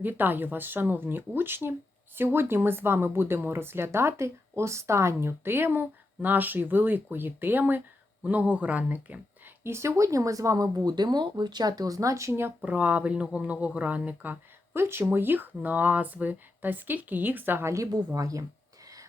Вітаю вас, шановні учні! Сьогодні ми з вами будемо розглядати останню тему нашої великої теми многогранники. І сьогодні ми з вами будемо вивчати означення правильного многогранника, вивчимо їх назви та скільки їх взагалі буває.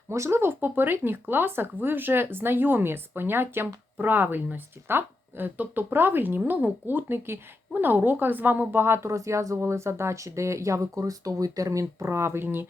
Можливо, в попередніх класах ви вже знайомі з поняттям правильності, так? Е, тобто правильні многокутники. Ми на уроках з вами багато розв'язували задачі, де я використовую термін правильні.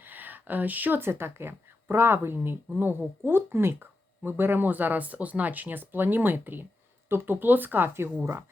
Е, Що це таке? Правильний многокутник. Ми беремо зараз означення з планіметрії, тобто плоска фігура.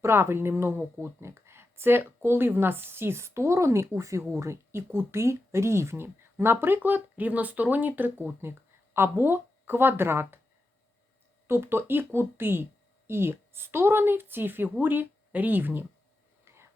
Правильний многокутник. Це коли в нас всі сторони у фігури і кути рівні. Наприклад, рівносторонній трикутник або квадрат. Тобто і кути, і сторони в цій фігурі рівні.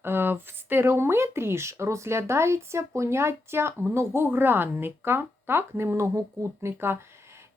Е, В стереометрії ж розглядається поняття многогранника, так, не многокутника.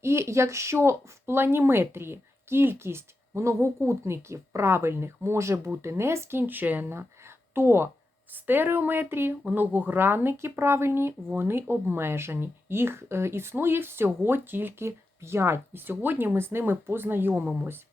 І якщо в планіметрії кількість многокутників правильних може бути нескінченна, то в стереометрії многогранники правильні, вони обмежені. Їх е, існує всього тільки 5. І сьогодні ми з ними познайомимось.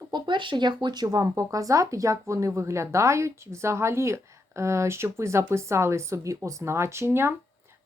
Ну, По-перше, я хочу вам показати, як вони виглядають. Взагалі, е, щоб ви записали собі означення.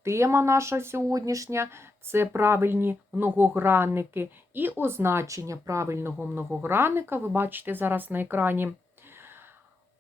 Тема наша сьогоднішня це правильні многогранники. І означення правильного многогранника ви бачите зараз на екрані.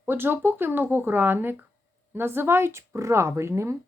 Отже, опуклий многогранник називають правильним,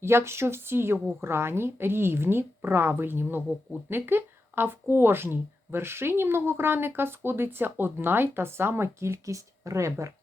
якщо всі його грані рівні правильні многокутники, а в кожній вершині многогранника сходиться одна й та сама кількість ребер.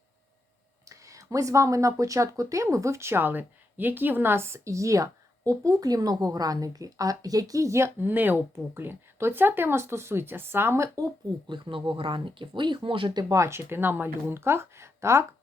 Ми з вами на початку теми вивчали, які в нас є опуклі многогранники, а які є неопуклі. То ця тема стосується саме опуклих многогранників. Ви їх можете бачити на малюнках. так?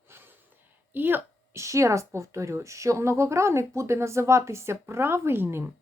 І ще раз повторю, що многогранник буде називатися правильним,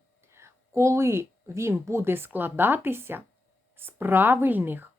коли він буде складатися з правильних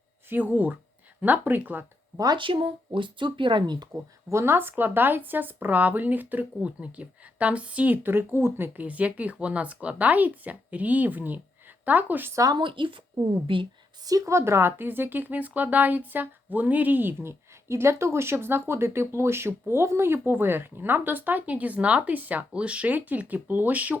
фігур. Наприклад, бачимо ось цю пірамідку. Вона складається з правильних трикутників. Там всі трикутники, з яких вона складається, рівні. Також само і в кубі. Всі квадрати, з яких він складається, вони рівні. І для того, щоб знаходити площу повної поверхні, нам достатньо дізнатися лише тільки площу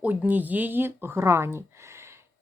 однієї грані.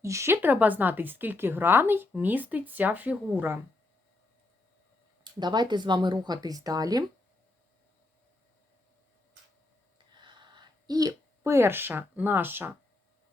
І ще треба знати, скільки граней містить ця фігура. Давайте з вами рухатись далі. І перша наша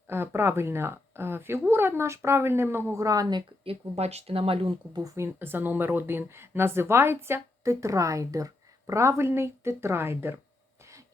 е, правильна е, фігура, наш правильний многогранник, як ви бачите, на малюнку був він за номер один, називається тетрайдер. Правильний тетрайдер.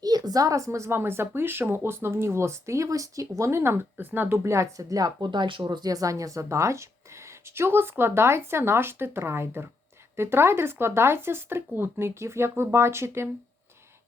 І зараз ми з вами запишемо основні властивості. Вони нам знадобляться для подальшого розв'язання задач. З чого складається наш тетрайдер? Тетрайдер складається з трикутників, як ви бачите.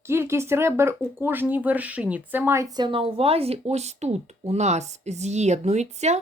Кількість ребер у кожній вершині. Це мається на увазі, ось тут у нас з'єднується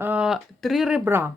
е, три ребра.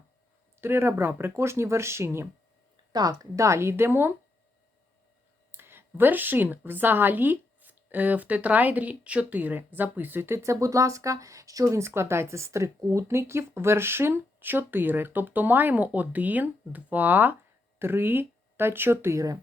Три ребра при кожній вершині. Так, далі йдемо. Вершин взагалі в тетраедрі 4. Записуйте це, будь ласка, що він складається з трикутників, вершин 4. Тобто маємо 1, 2, 3 та 4.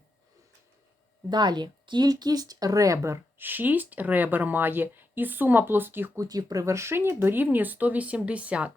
Далі кількість ребер. 6 ребер має. І сума плоских кутів при вершині дорівнює 180.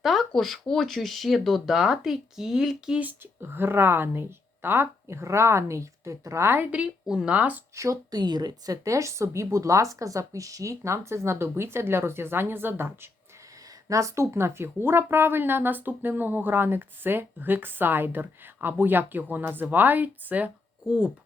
Також хочу ще додати кількість граней. Так, граней в тетраедрі у нас 4. Це теж собі, будь ласка, запишіть, нам це знадобиться для розв'язання задач. Наступна фігура, правильна, наступний многогранник це гексайдер, або, як його називають, це куб.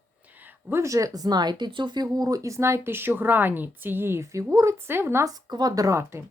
Ви вже знаєте цю фігуру і знаєте, що грані цієї фігури це в нас квадрати.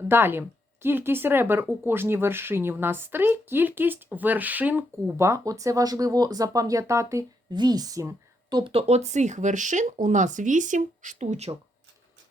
Далі. Кількість ребер у кожній вершині в нас 3, кількість вершин куба, оце важливо запам'ятати, 8. Тобто оцих вершин у нас 8 штучок.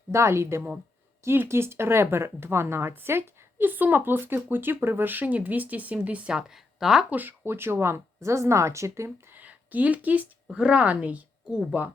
Далі йдемо. Кількість ребер 12 і сума плоских кутів при вершині 270. Також хочу вам зазначити кількість граней куба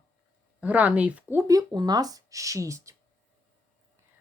граней в кубі у нас 6.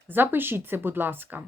Запишіть це, будь ласка.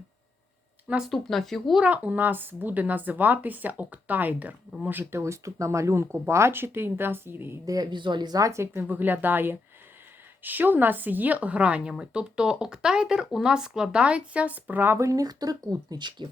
Наступна фігура у нас буде називатися октайдер. Ви можете ось тут на малюнку бачити, у нас йде візуалізація, як він виглядає. Що в нас є гранями? Тобто октайдер у нас складається з правильних трикутничків.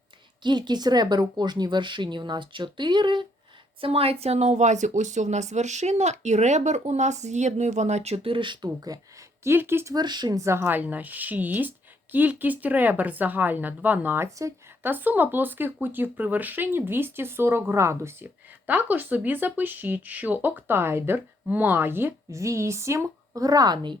Кількість ребер у кожній вершині у нас 4. Це мається на увазі, ось у нас вершина, і ребер у нас з'єднує вона 4 штуки. Кількість вершин загальна 6, кількість ребер загальна 12, та сума плоских кутів при вершині 240 градусів. Також собі запишіть, що октайдер має 8 граней.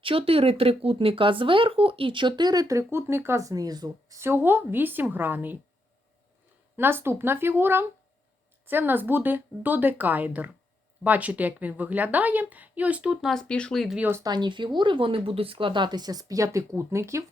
4 трикутника зверху і 4 трикутника знизу. Всього 8 граней. Наступна фігура це в нас буде додекаедр. Бачите, як він виглядає. І ось тут у нас пішли дві останні фігури, вони будуть складатися з п'ятикутників.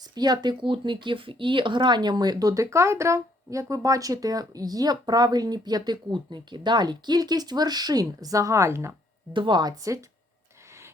З п'ятикутників і гранями додекаедра, як ви бачите, є правильні п'ятикутники. Далі кількість вершин загальна 20,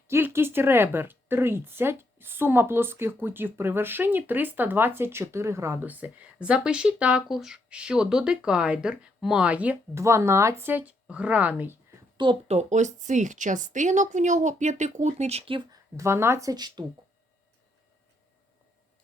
кількість ребер 30, сума плоских кутів при вершині 324 градуси. Запишіть також, що додекаедр має 12 граней. Тобто ось цих частинок в нього п'ятикутничків 12 штук.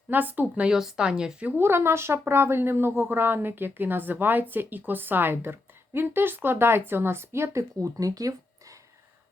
Наступна і остання фігура наша правильний многогранник, який називається ікосайдер. Він теж складається у нас з п'ятикутників.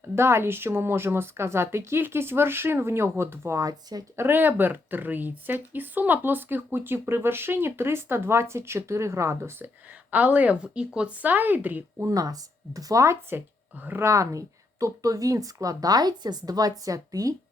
Далі, що ми можемо сказати, кількість вершин в нього 20, ребер 30 і сума плоских кутів при вершині 324 градуси. Але в ікоцайдрі у нас 20 граней, тобто він складається з 20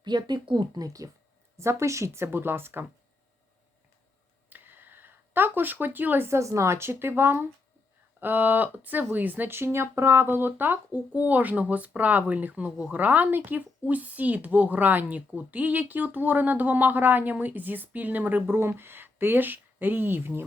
п'ятикутників. Запишіть це, будь ласка. Також хотілося зазначити вам, е, це визначення правило, так, у кожного з правильних многогранників усі двогранні кути, які утворені двома гранями зі спільним ребром, теж рівні.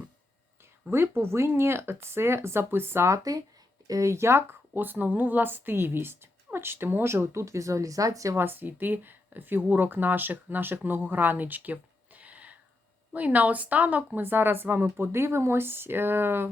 Ви повинні це записати е, як основну властивість. Бачите, може тут візуалізація у вас йти фігурок наших, наших многогранничків. Ну і наостанок ми зараз з вами подивимось, е,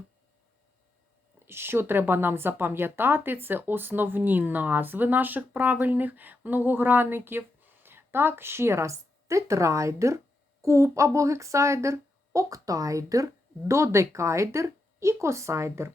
що треба нам запам'ятати. Це основні назви наших правильних многогранників. Так, ще раз, тетрайдер, куб або гексайдер, октайдер, додекайдер і косайдер.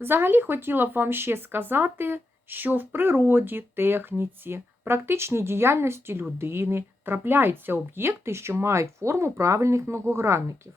Взагалі хотіла б вам ще сказати, що в природі, техніці, практичній діяльності людини трапляються об'єкти, що мають форму правильних многогранників.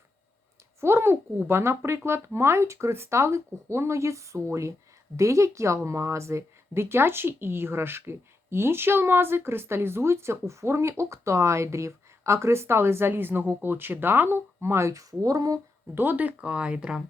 Форму куба, наприклад, мають кристали кухонної солі, деякі алмази, дитячі іграшки. Інші алмази кристалізуються у формі октайдрів, а кристали залізного колчедану мають форму додекайдра.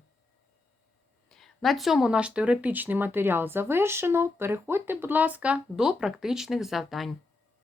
На цьому наш теоретичний матеріал завершено. Переходьте, будь ласка, до практичних завдань.